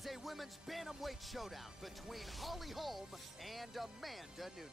is a women's bantamweight showdown between Holly Holm and Amanda Nunes.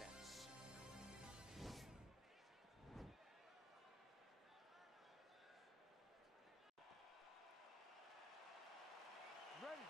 Ready?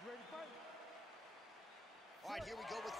You ready to fight? All right, here we go with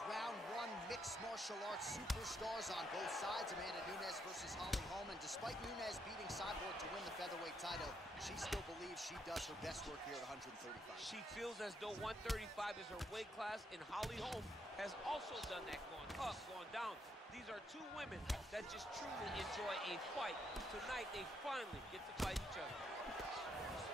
mixed martial arts superstars on both sides. Amanda Nunes versus Holly Holm. And despite Nunes beating Cyborg to win the featherweight title, she still believes she does her best work here at 135. She feels as though 135 is her weight class, and Holly Holm has also done that, going up, going down. These are two women that just truly enjoy a fight. Tonight, they finally get to fight each other.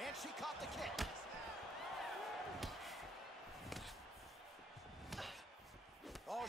And she caught the kick.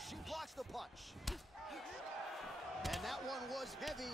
She blocks the punch. And that one was heavy.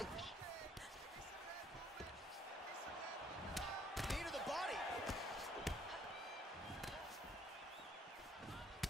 Knee to the body.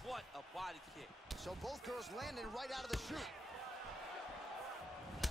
What a body kick. So both girls landing right out of the chute.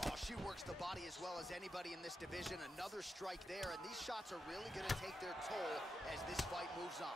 Oh, she works the body as well as anybody in this division. Another strike there, and these shots are really going to take their toll as this fight moves on.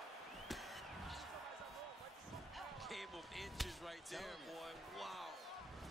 Game of inches right there, boy. Wow.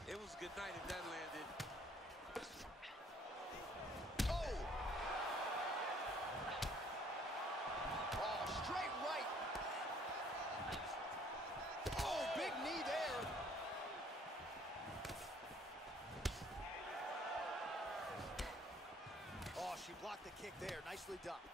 It was a good night if that landed. Oh! Oh, straight right. Oh, big knee there. Oh, she blocked the kick there. Nicely done.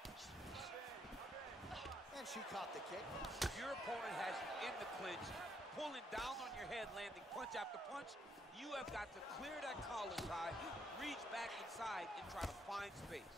And she caught the kick. Your opponent has you in the pulling down on your head, landing punch after punch, you have got to clear that collar tie, reach back inside, and try to find space.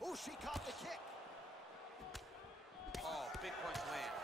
Oh, she caught the kick. Oh, big punch land.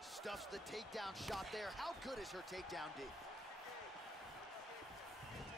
Stuffs the takedown shot there. How good is her takedown, D?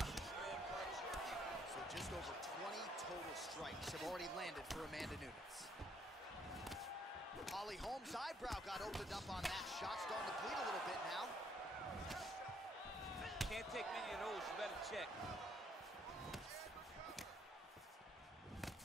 So just over 20 total strikes have already landed for Amanda Nunes. Holm's eyebrow got opened up on that shot. Starting to bleed a little bit now. Can't take many of those, you better check.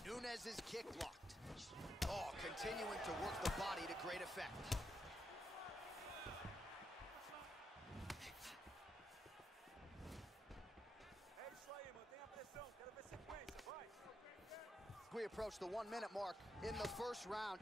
Nunes' is kick blocked. Oh, continuing to work the body to great effect. É isso aí, mantém a pressão. Quero ver sequência, vai. We approach the one minute mark in the first round.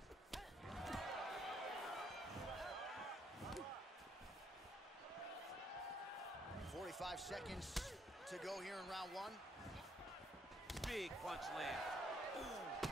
Forty-five seconds to go here in round one. Big punch land. Ooh.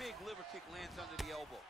Big liver kick lands under the elbow.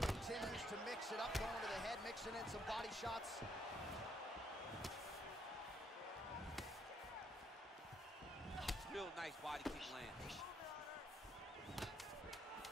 Continues to mix it up, going to the head, mixing in some body shots. Real nice body kick land.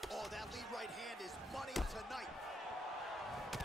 Oh, that lead right hand is money tonight.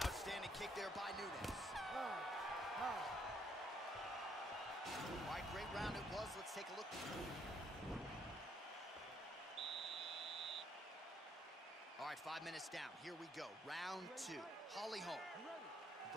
Outstanding kick there by Nunes. Oh, oh. All right, great round it was. Let's take a look. All right, five minutes down. Here we go. Round two. Holly Holm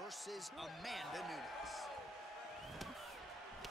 versus Amanda Nunes.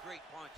Great punch.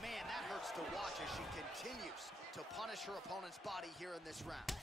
Man, that hurts to watch as she continues to punish her opponent's body here in this round.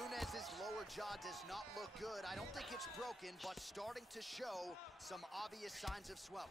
Nunes' lower jaw does not look good. I don't think it's broken, but starting to show some obvious signs of swelling.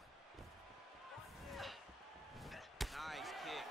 Nice kick.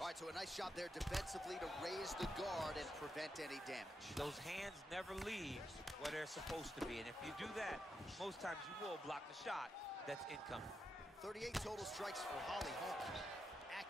All right, so a nice shot there defensively to raise the guard and prevent any damage. Those hands never leave where they're supposed to be. And if you do that, most times you will block the shot that's incoming. 38 total strikes for Holly Holm.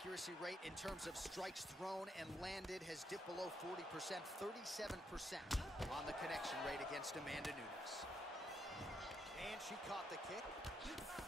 Accuracy rate in terms of strikes thrown and landed has dipped below 40%, 37% on the connection rate against Amanda Nunes. And she caught the kick.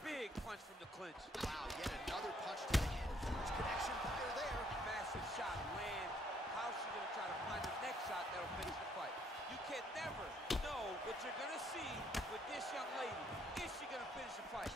Big punch from the clinch. Wow, yet another punch to the head. Huge connection fire there. Massive shot land. How's she gonna try to find the next shot that'll finish the fight? You can never know what you're gonna see with this young lady. Is she gonna finish the fight?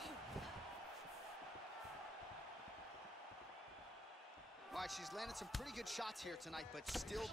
She's landed some pretty good shots here tonight, but still...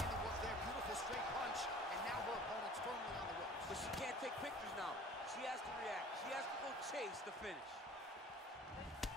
Handiwork there, beautiful straight punch, and now her opponent's firmly on the ropes. but she can't take pictures now. She has to react. She has to go chase the finish.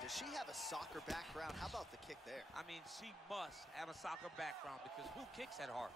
Does she have a soccer background? How about the kick there? I mean, she must have a soccer background because who kicks that hard?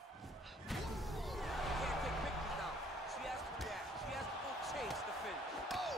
She can't take pictures now. She has to react. She has to go chase the finish. Oh!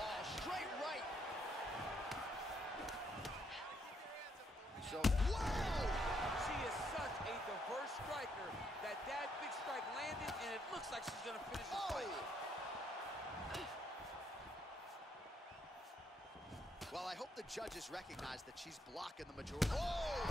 Oh, straight right. So, whoa! She is such a diverse striker that that big strike landed, and it looks like she's going to finish the Oh! fight. Well, I hope the judges recognize that she's blocking the majority. Oh!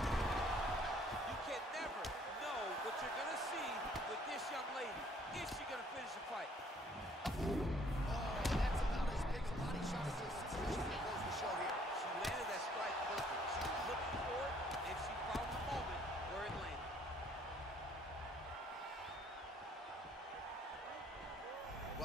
You can never know what you're going to see with this young lady. Is she going to finish the fight? Oh, that's about as big a body shot as this situation to close the show here. She landed that strike perfect. She was looking for it, and she found the moment where it landed.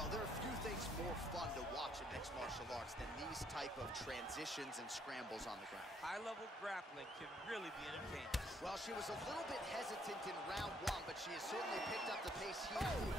Well, there are a few things more fun to watch in mixed martial arts than these type of transitions and scrambles on the ground. High-level grappling can really be entertaining. Well, she was a little bit hesitant in round one, but she has certainly picked up the pace here. Oh!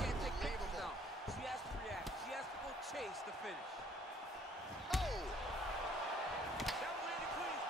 Can't take pictures now. She has to react. She has to go chase the finish. Oh! That one landed clean.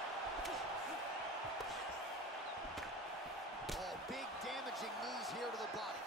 Oh, big damaging knees here to the body.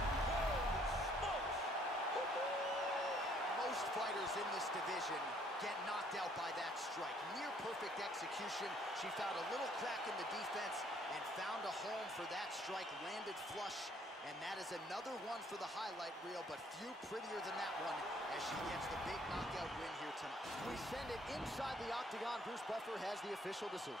Most fighters in this division get knocked out by that strike. Near perfect execution. She found a little crack in the defense and found a home for that strike. Landed flush. And that is another one for the highlight reel, but few prettier than that one as she gets the big knockout win here tonight. We send it inside the octagon. Bruce Buffer has the official decision.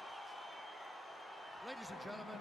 Ladies and gentlemen,